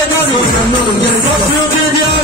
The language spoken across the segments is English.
在那里我想到了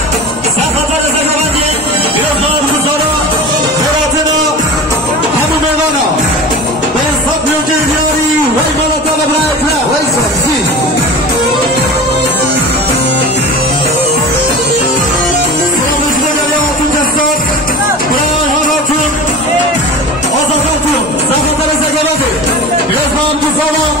Bravo!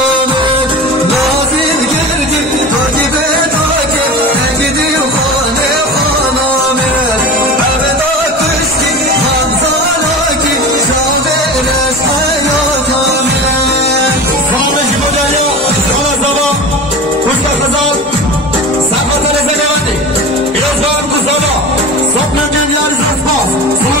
off.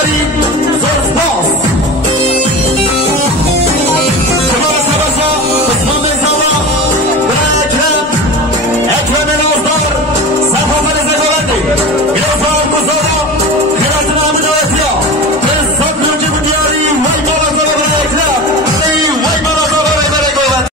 Ferrari, first boss.